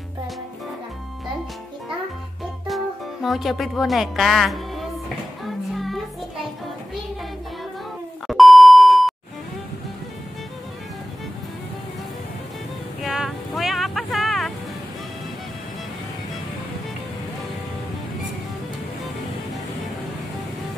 berkarakter kita itu. Mau capit boneka? Ya mau yang apa sa?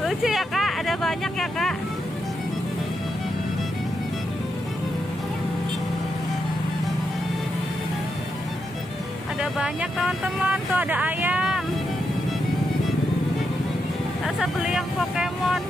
Lucu ya kak. Ada banyak ya kak. Ada banyak teman-teman, tuh ada ayam. Rasa beli yang Pokemon.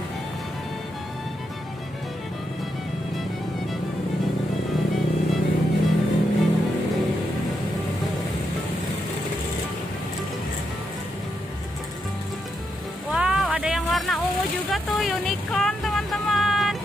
Wow, ada yang warna ungu juga tuh, unicorn teman-teman.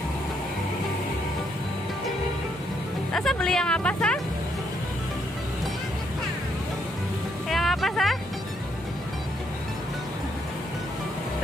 Rasa beli yang apa, Sa?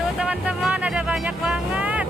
Tuh teman-teman, ada banyak banget.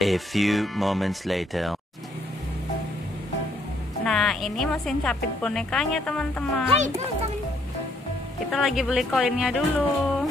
A few moments later. Nah, ini mesin capit bonekanya, teman-teman. Kita lagi beli koinnya dulu.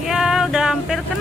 Ya, udah hampir kena.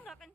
lang, rock and